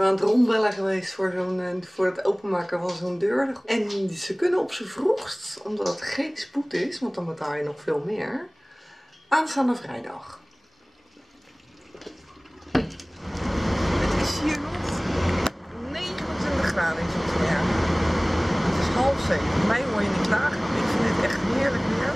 aan het rondbellen geweest voor, zo'n, eh, voor het openmaken van zo'n deur. En ze kunnen op z'n vroegst, omdat het geen spoed is, want dan betaal je nog veel meer, aanstaande vrijdag. Het is hier nog 29 graden in Zoetermeer. Het is half zeven. Mij hoor je niet klagen. Ik vind het echt heerlijk weer.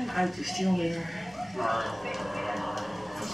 En uit is die alweer.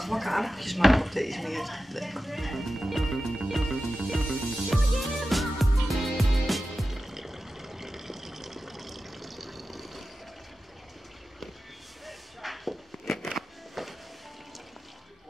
Gebakken aardappeltjes maken op deze manier is echt leuk.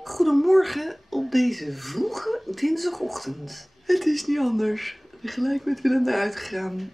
Goedemorgen op deze vroege dinsdagochtend. Het is niet anders. Gelijk met Willem naar uitgegaan.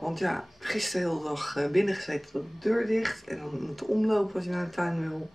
Want ja, gisteren de hele dag eh, binnen gezeten de deur dicht. En dan moeten omlopen als je naar de tuin wil.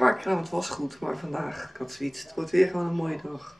Paar keer aan het was goed, maar vandaag, ik had zoiets. Het wordt weer gewoon een mooie dag.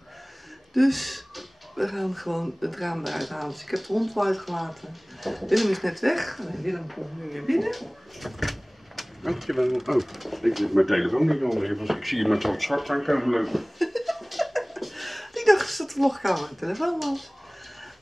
Dus we gaan gewoon het raam eruit halen. Dus ik heb de hond wel uitgelaten. Willem is net weg. En Willem komt nu weer binnen. Dankjewel. Oh, ik zit mijn telefoon niet onder. want ik zie je met zo'n zwart aankomen lopen. Ik dacht dus dat de vlogkamer een telefoon was.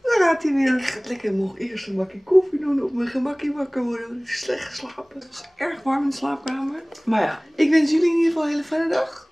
Dan gaat hij weer. Ik ga lekker nog eerst een bakje koffie doen op mijn gemakkie wakker worden. want Ik heb slecht geslapen. Het was erg warm in de slaapkamer. Maar ja, ik wens jullie in ieder geval een hele fijne dag.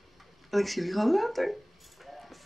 En ik zie jullie gewoon later.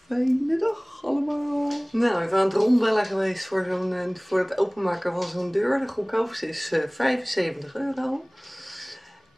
Fijne dag allemaal. Nou, ik ben aan het rondbellen geweest voor, zo'n, eh, voor het openmaken van zo'n deur. De goedkoopste is eh, 75 euro.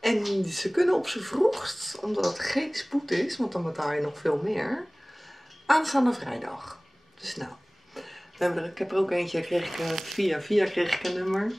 En ze kunnen op z'n vroegst, omdat het geen spoed is, want dan betaal je nog veel meer, aanstaande vrijdag. Dus nou, hebben er, ik heb er ook eentje, kreeg ik, eh, via via kreeg ik een nummer.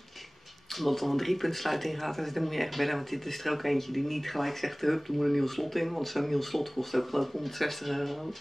Omdat er een driepuntsluiting gaat, dus dan moet je echt bellen, want dit is er ook eentje die niet gelijk zegt, hup, er moet een nieuw slot in. Want zo'n nieuw slot kost ook geloof ik 160 euro.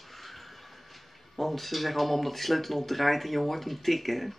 Want ze zeggen allemaal omdat die sleutel nog draait en je hoort hem tikken,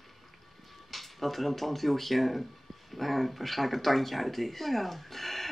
dat er een tandwieltje, waar waarschijnlijk een tandje uit is. Nou ja,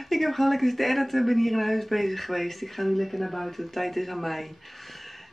ik heb gewoon lekker zitten editen, ben hier in huis bezig geweest. Ik ga nu lekker naar buiten, de tijd is aan mij.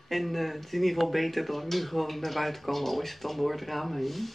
En eh, het is in ieder geval beter dat ik nu gewoon naar buiten kan, al is het dan door het raam heen.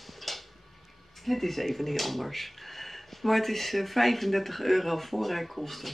Het is even niet anders. Maar het is eh, 35 euro voorrijkosten.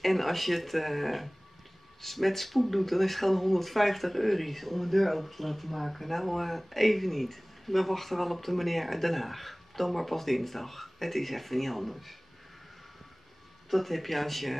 En als je het eh, met spoed doet, dan is het gewoon 150 euro om de deur open te laten maken. Nou, eh, even niet. We wachten wel op de meneer uit Den Haag. Dan maar pas dinsdag. Het is even niet anders. Dat heb je als je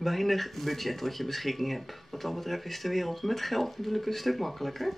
weinig budget tot je beschikking hebt. Wat dat betreft is de wereld met geld natuurlijk een stuk makkelijker.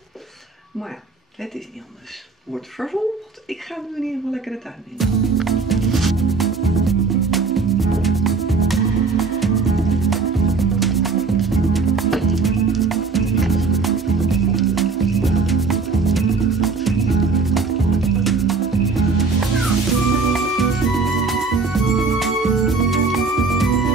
Maar ja, het is niet anders. Wordt vervolgd. Ik ga nu in ieder geval lekker de tuin in.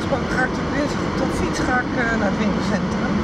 Normaal ga ik natuurlijk dinsdag tot fiets ga ik, eh, naar het winkelcentrum.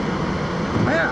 Maar ja,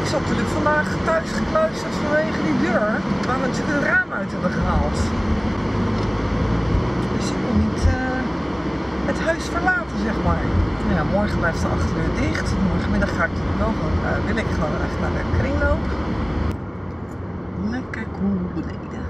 Ik zat natuurlijk vandaag thuis gekluisterd vanwege die deur. Waar we natuurlijk het raam uit hebben gehaald. Dus ik kon niet eh, het huis verlaten, zeg maar. Nou ja, morgen blijft de achterdeur dicht. Morgenmiddag ga ik natuurlijk wel gewoon, eh, wil ik gewoon echt naar de kringloop. Lekker cool beneden.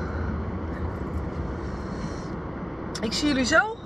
Ik zie jullie zo.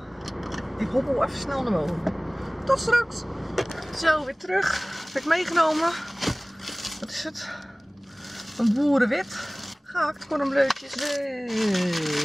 Ik hobbel even snel naar boven. Tot straks. Zo, weer terug. Heb ik meegenomen. Wat is het? Een boerenwit. Gehakt cornbleutjes. Nee,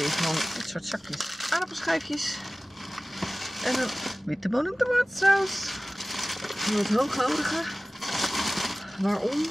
van dit soort zakjes. Aardappelschijfjes. En een witte boon en tomatensaus. Wat hooghoudige. Waarom?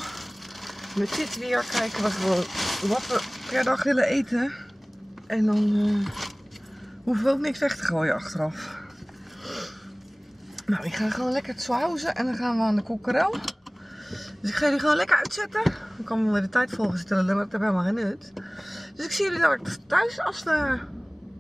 Met dit weer kijken we gewoon wat we per dag willen eten. En dan eh, hoeven we ook niks weg te gooien achteraf. Nou, ik ga gewoon lekker het zwauzen en dan gaan we aan de koekerel. Dus ik ga jullie gewoon lekker uitzetten. Dan kan we weer de tijd volgen zitten, maar ik heb helemaal geen nut. Dus ik zie jullie dadelijk thuis als we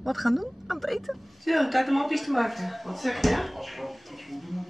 wat gaan doen aan het eten. Zo, tijd om hapjes te maken. Wat zeg je?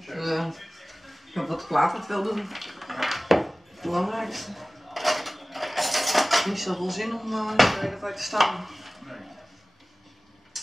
Ja. Ik hoop dat kwaad het wel doen. Het belangrijkste. Niet zoveel zin om uh, de hele tijd te staan.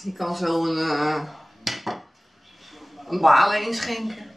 Je kan zo een, uh, een balen inschenken.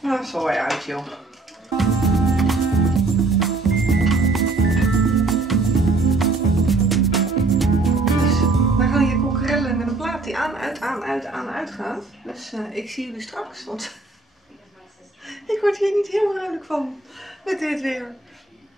Nou, zo wij uit, joh. Dus, met een plaat die aan, uit, aan, uit, aan, uit gaat. Dus uh, ik zie jullie straks, want ik word hier niet heel ruilig van met dit weer.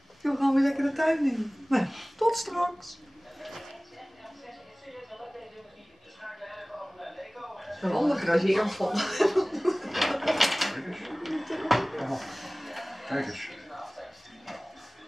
Ik wil gewoon weer lekker de tuin in. Nou, tot straks. Een ander van. Kijk eens.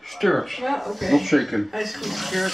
Sturks. Ja, oké. Nog zeker. Hij is goed gekeurd.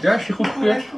Ja, is je goed gekeurd? Ja,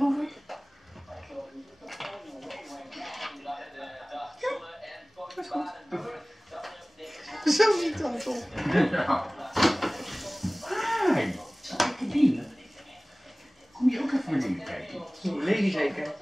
dat is goed. Zo niet dan toch? Ja. Kom je beneden kijken? Lady zeker.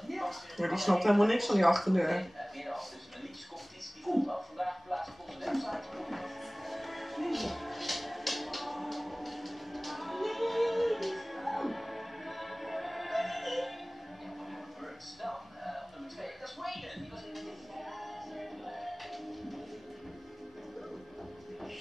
Maar die snapt helemaal niks van die achterdeur.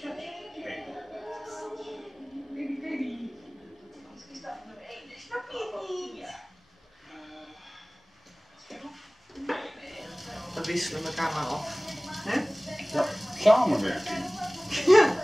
We wisselen elkaar maar af. Hè? Ja, samenwerking. Ja,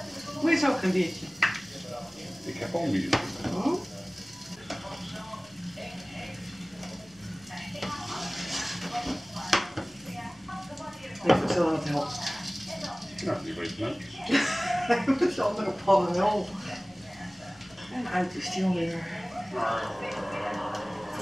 moet je zo geen biertje. Ik heb al bier. Oh. Ik vertel dat het helpt. Nou, die weet ik niet. De andere pannen wel. En uit is die alweer.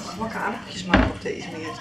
Gebakken aardappeltjes maken op deze manier.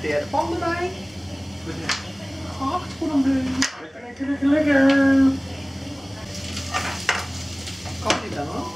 Derde pan erbij. Gehakt voor een bleu. Lekker, lekker, lekker, lekker. Kan die dan hoor.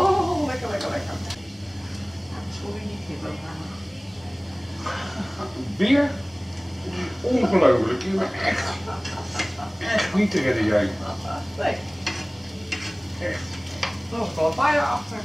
Oh, lekker, lekker, lekker. Sorry, niet ook Bier? Ongelooflijk. Je bent echt, echt niet te redden jij. Nee. Echt. Er was wel een paar jaar achter.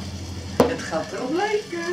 Het gaat erop lijken.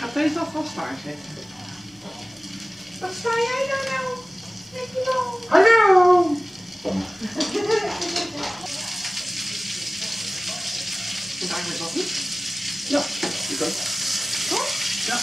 Ik ga deze alvast daar zetten. Wat sta jij daar nou? Hallo! Is eigenlijk wel goed. Ja, je kan. Toch? Ja.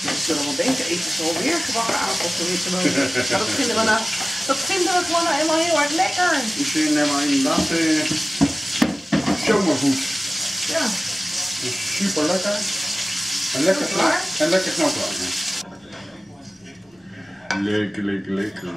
Mensen zullen wel denken, eten ze alweer gebakken aardappels en witte. Maar dat vinden we nou, dat vinden we gewoon helemaal heel erg lekker. Je neemt maar inderdaad eh, zomervoed. Ja. Dus super lekker. En lekker. Klaar? En lekker ja. Lekker, lekker, lekker.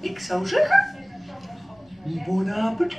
Ik zou zeggen, bon appetit.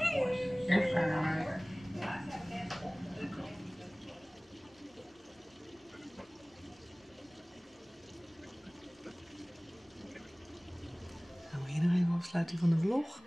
Nou, hier nog even afsluiting van de vlog.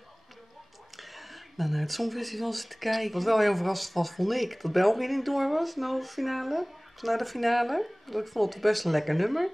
nou, naar het Songfestival zitten kijken. Wat wel heel verrassend was, vond ik, dat België niet door was naar de finale. Naar de finale. Ik vond het best een lekker nummer.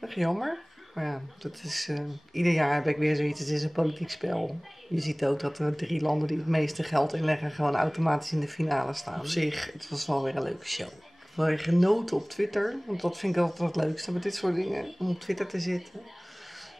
Echt jammer. Maar ja, dat is, eh, ieder jaar heb ik weer zoiets. Het is een politiek spel. Je ziet ook dat de drie landen die het meeste geld inleggen gewoon automatisch in de finale staan. Op zich, het was wel weer een leuke show. Ik heb wel weer genoten op Twitter. Want dat vind ik altijd het leukste met dit soort dingen. Om op Twitter te zitten.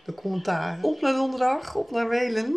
De commentaren. Op naar donderdag, op naar Welen.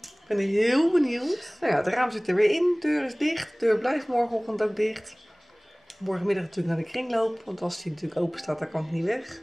Ik ben heel benieuwd. Nou ja, het raam zit er weer in. De deur is dicht. De deur blijft morgenochtend ook dicht. Morgenmiddag natuurlijk naar de kringloop. Want als die natuurlijk open staat, dan kan ik niet weg.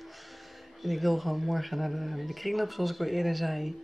En ik wil gewoon morgen naar de, de kringloop, zoals ik al eerder zei.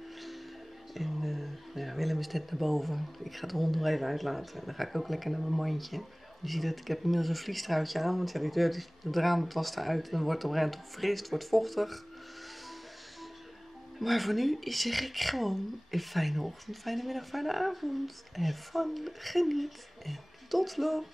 En uh, nou ja, Willem is net naar boven. Ik ga de hond nog even uitlaten. En dan ga ik ook lekker naar mijn mandje. Je ziet dat ik heb inmiddels een vliestruitje aan. Want ja, die deur, het raam het was eruit. En wordt op rent fris, het wordt vochtig. Maar voor nu zeg ik gewoon een fijne ochtend, fijne middag, fijne avond. En van geniet en tot slot.